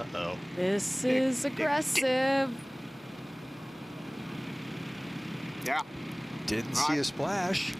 Uh-oh. This is aggressive. Yeah. Didn't see a splash.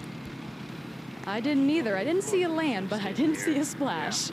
I didn't either. I didn't see a land, but I didn't see a splash.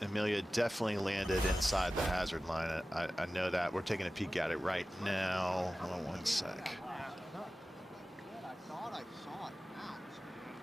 Amelia definitely landed inside the hazard line. I, I know that. We're taking a peek at it right now. Hold on one sec.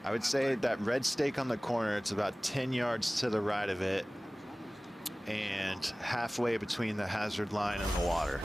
I would say that red stake on the corner, it's about 10 yards to the right of it and halfway between the hazard line and the water.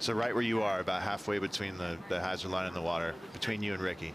So right where you are, about halfway between the, the hazard line and the water, between you and Ricky.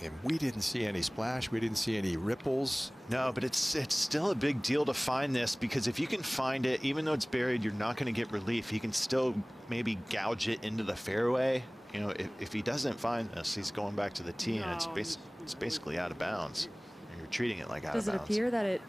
And we didn't see any splash. We didn't see any ripples. No, but it's it's still a big deal to find this because if you can find it, even though it's buried, you're not going to get relief. You can still maybe gouge it into the fairway. You know, if, if he doesn't find this, he's going back to the tee, and it's bas it's basically out of bounds. And you're treating it like out Does of it appear that it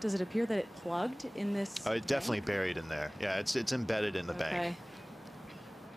does it appear that it plugged in this? Oh, it's definitely buried in there. Yeah, it's it's embedded in the Okay. bank.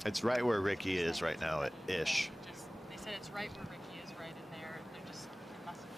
It's right where Ricky is right now, at ish. Just, they said it's right where Ricky is, right in there. They're just, it must have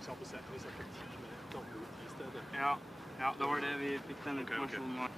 just. På sett hvis jeg får ti minutter mot i stedet. Ja, ja, da var det vi fikk den informasjonen. Okay,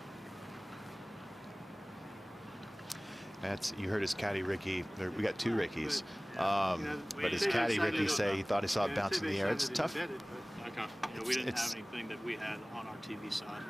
That's you heard his caddy Ricky. We got two Rickies, um, but his caddy Ricky say he thought he saw it bounce in the air. It's tough. Okay. Yeah, we didn't have anything that we had on our TV side.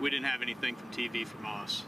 We didn't have anything from TV from us.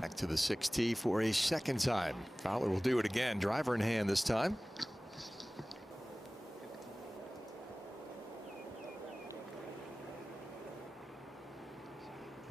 Back to the 6T for a second time. Fowler will do it again. Driver in hand this time.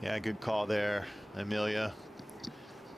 Yeah, good call there, Amelia.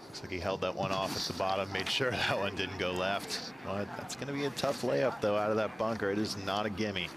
Looks like he held that one off at the bottom, made sure that one didn't go left. Well, that's going to be a tough layup, though, out of that bunker. It is not a gimme.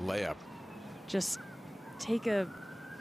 Layup. Just take a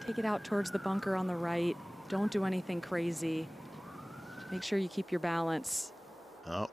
take it out towards the bunker on the right. Don't do anything crazy. Make sure you keep your balance. Oh.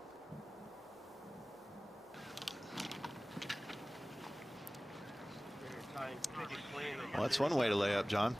Well, that's one way to lay up, John.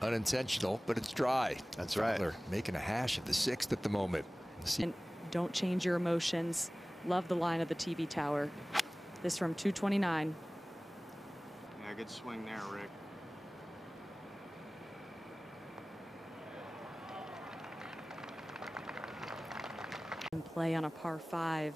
Unintentional, but it's dry. That's right. Fowler making a hash of the sixth at the moment. See, And don't change your emotions. Love the line of the TV tower. This from 229. Yeah, good swing there, Rick. And play on a par five.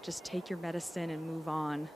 Just take your medicine and move on.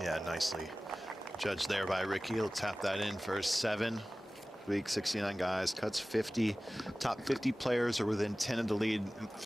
Yeah, nicely judged there by Rickie. He'll tap that in for seven. Week 69 guys, cuts 50. Top 50 players are within 10 of the lead.